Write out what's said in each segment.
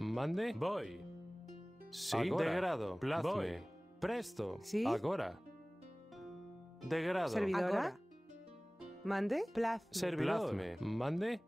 Mande? Voy. Sí. Agora. De grado. Plazme. Voy. Presto. Sí. Agora. De grado. Servidora. Agora. Mande. Plaz. Servidor. Plazme. Mande.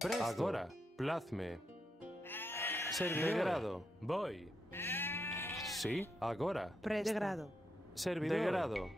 Presto. Agora. Plazme. Servidor. De grado. Voy. Sí. Agora. Presto. De grado. Servidor. De grado.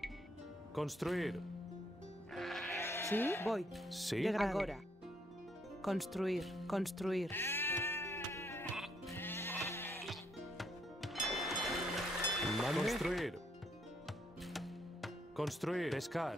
Construir. Sí. Voy. Sí. De grado. Agora. Construir. Construir. Construir. Construir. Pescar.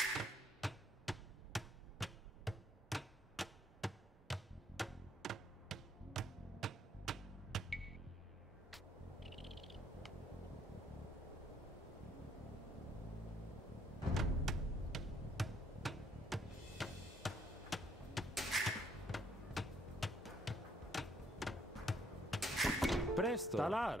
Presto. Talar.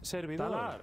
Servidor. Talar.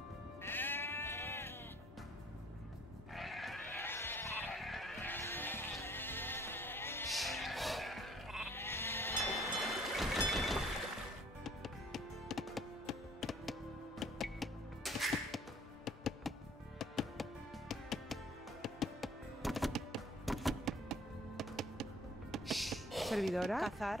Servidora. Cazar.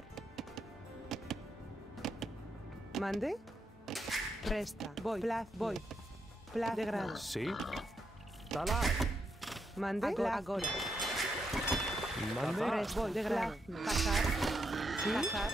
Mande. Presta. Voy. Plaz. Voy. Plaz. De grado. Sí. Talar. Mande. Agora. Agora. Mande. Cazar. Voy. De grado. Cazar. Sí. Cazar.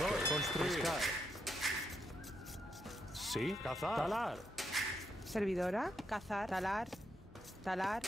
Voy. Construir. Pescar. Sí. Cazar. Talar. Servidora. Cazar. Talar. Talar.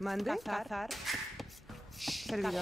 Mande. Cazar. Cazar. Servidor.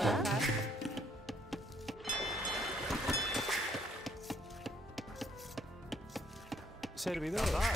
Cazar.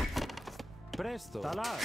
Presto. Talar.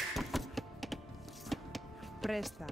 Presta.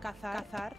Cazar. Cazar.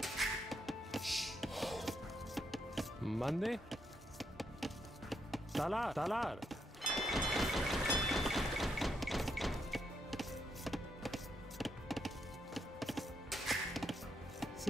Mande. Talar. Talar.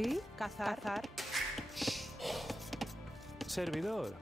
Sí. Cazar. Cazar. Servidor.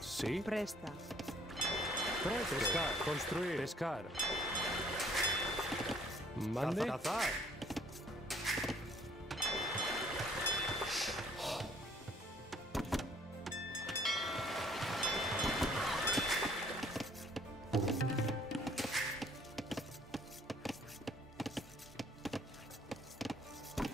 Sí. Presta. Presto. Pescar. Construir. Pescar. Mande. Cazar.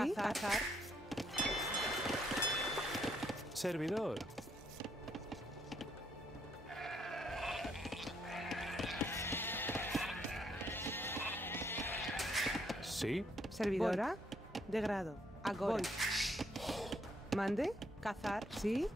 Cazar. Cazar. Servidor. Sí. Servidora. De grado. Agora. Voy. Mande. Cazar. Sí.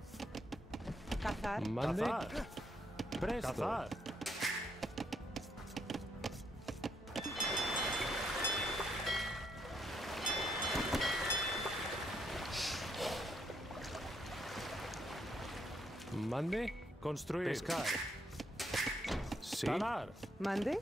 Cazar. Mande. Cazar. Presto. Cazar. Mande. Construir. Pescar. Sí. Talar. Mande.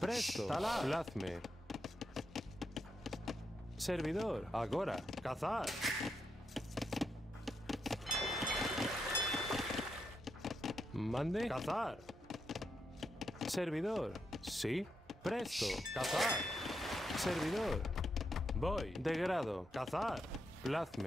Presto. Talar. Plazme. Servidor. Agora. Cazar. Mande. Cazar. Servidor. Sí. Presto. Cazar. Servidor. Voy. Degrado. Cazar. Plazme.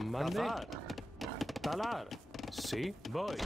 Mande. Cazar. Talar. Sí. Voy.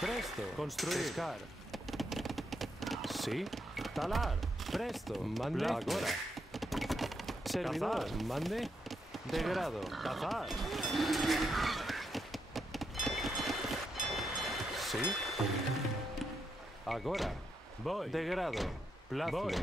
Presto. Construir. Pescar. Sí. Talar. Presto. Mande. Agora. Servidor. Cazar. Mande. Degrado. Cazar. Sí. Agora. Voy. Degrado. Plazme. Voy.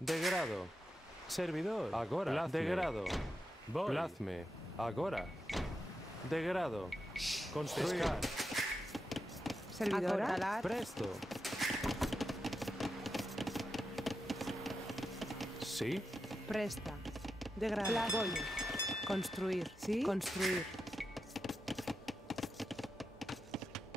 Degrado. Servidor. Agora. Plazme. Degrado. Voy. Plazme. Agora. Degrado. Construir. Servidora. Talar. Presto. Sí. Presta. Degrado. Pla- Voy. Construir. Sí. Construir.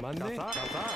Mande. Cazar. Cazar.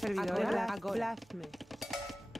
Servidora. Plazme.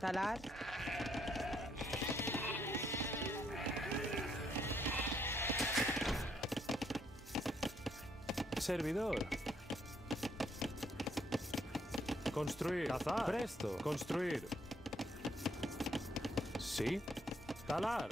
Talar. Servidor. Construir. Cazar. Presto. Construir. Sí. Talar.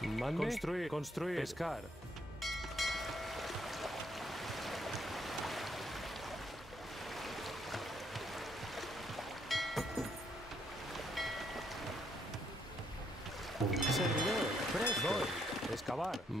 Mande. Construir. Construir. Pescar.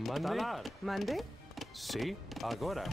Mande. Talar. Mande. Sí. Agora.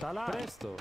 Talar. Presto.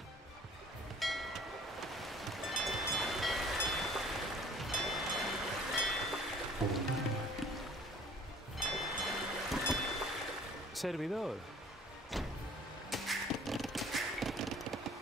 Servidor.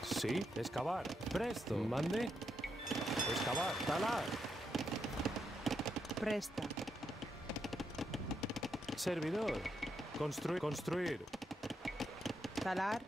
Sí. Excavar. Presto. Mande. Excavar. Talar. Presta. Servidor. Construir. Construir. Talar.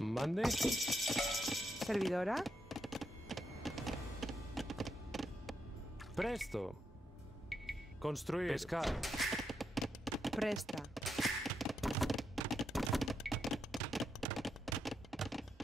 Mande. Servidora. Presto. Construir. Pescar. Presta.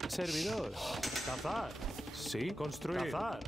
Servidor. Cazar. Sí. Construir. Cazar.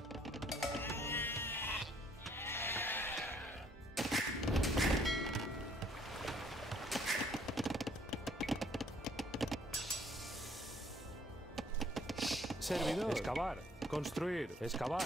Servidor. Excavar. Construir. Excavar.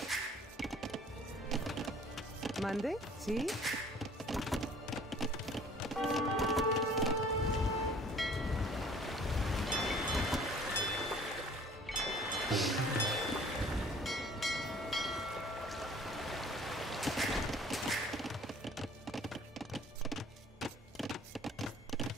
Mande. Sí.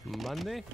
Mande.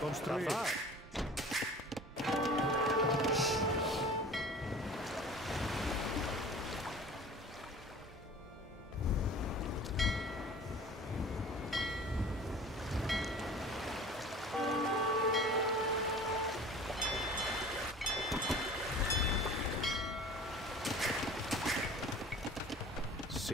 Construir.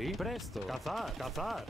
Sí. Presto. Cazar. Cazar.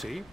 Sí.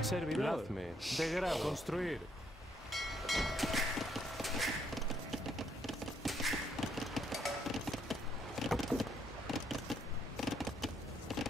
Servidor. Plazme. Degrado. Construir.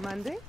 Mande.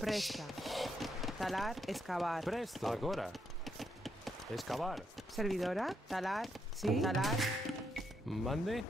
Presta. Talar. Excavar. Presto. Agora. Excavar. Servidora. Talar. Sí. Talar. Mande.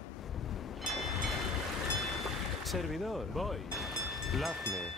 Servidor. Voy. Plazme.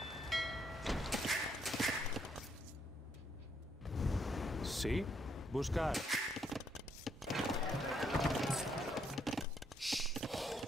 Sí. Buscar.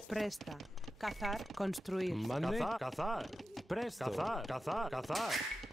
Presta. Cazar. Construir. Mande. Cazar. Cazar. Presto. Cazar. Cazar. Cazar.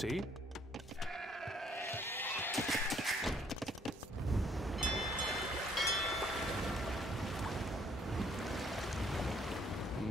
¿Sí?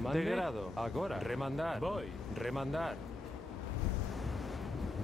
Mande grado. Agora. Remandar. Voy. Remandar.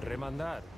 Remandar.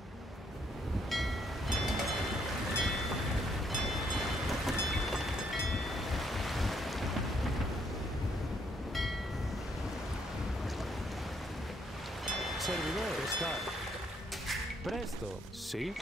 Presto. Sí.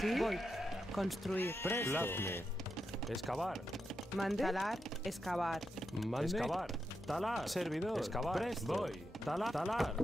Sí. Voy. Construir. Presto. Lazme. Excavar. Mande. Talar, excavar. Mande. Excavar. Talar. Servidor. Excavar. Presto. Voy. Talar. Talar.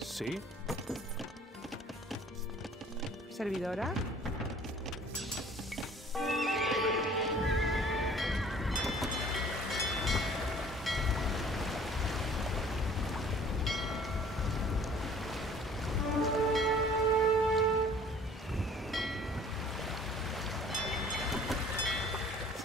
Sí. Servidora.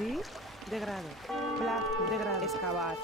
Sí. Degrado. Plat. Degrado. Excavar.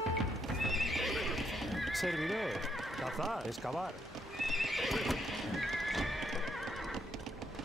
Servidor. Cazar. Excavar.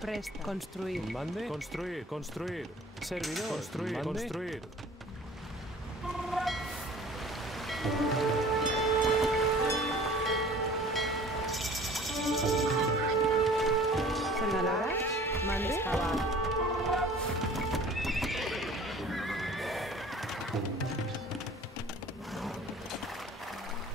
Presta. Construir. Mande. Construir. Construir. Servidor. Construir. Mande. Construir.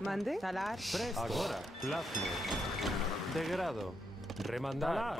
Mande. Talar, Presto. Agora. Plazme. Degrado. Remandar.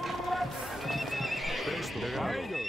Presto. A ellos.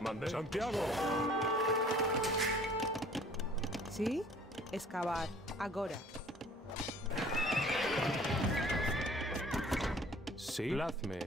Mande. Santiago. Sí. Excavar. Agora. Sí. Plazme.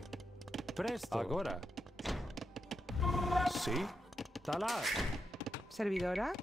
Presto. Agora. Sí. Talar. Servidora.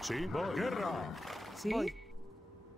Sí. Voy. Guerra. Sí. Voy.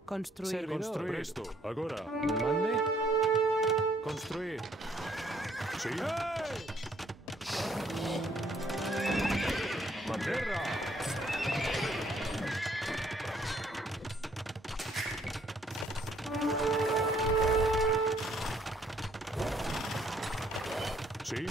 Construir. Servidor. Construir. Presto. Agora. Mande. Construir. Sí. Guerra. Sí.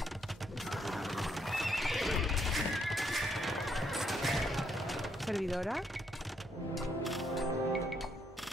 Servidora.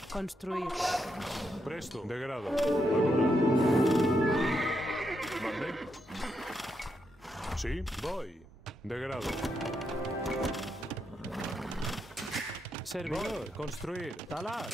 Construir. Presto. De grado. Agora. Mande. Sí. Voy. De grado. Servidor. Construir. Talar.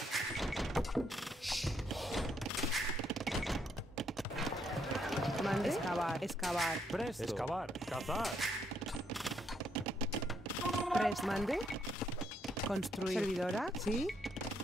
Mande. excavar, excavar. Presto. Excavar. Cazar. Prest. Mande. Construir. Servidora. Sí.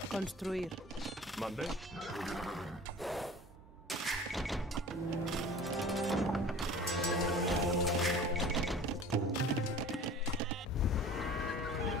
Construir. Mande.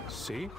Sí.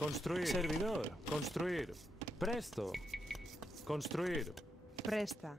Construir. Servidor. Construir. Presto. Construir. Presta.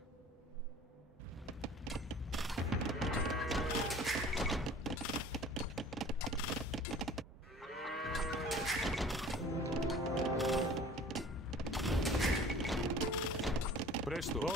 Presto. Voy.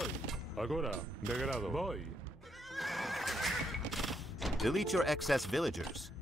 Agora. De grado. Voy. Delete your excess villagers.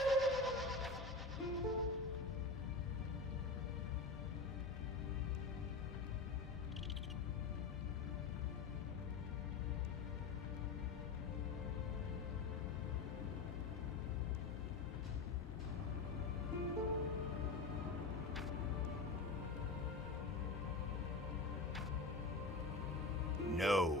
No.